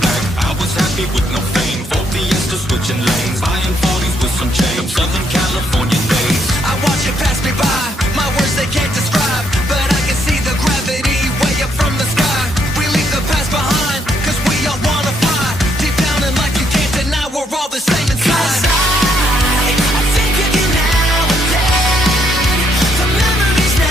back. I was happy with no fame. Ford Fiesta switching lanes. Buying 40s with some change. Southern California.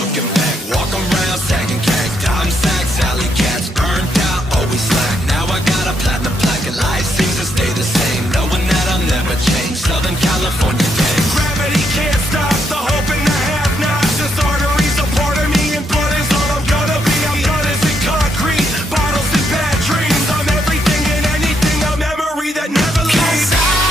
looking back. Walk around.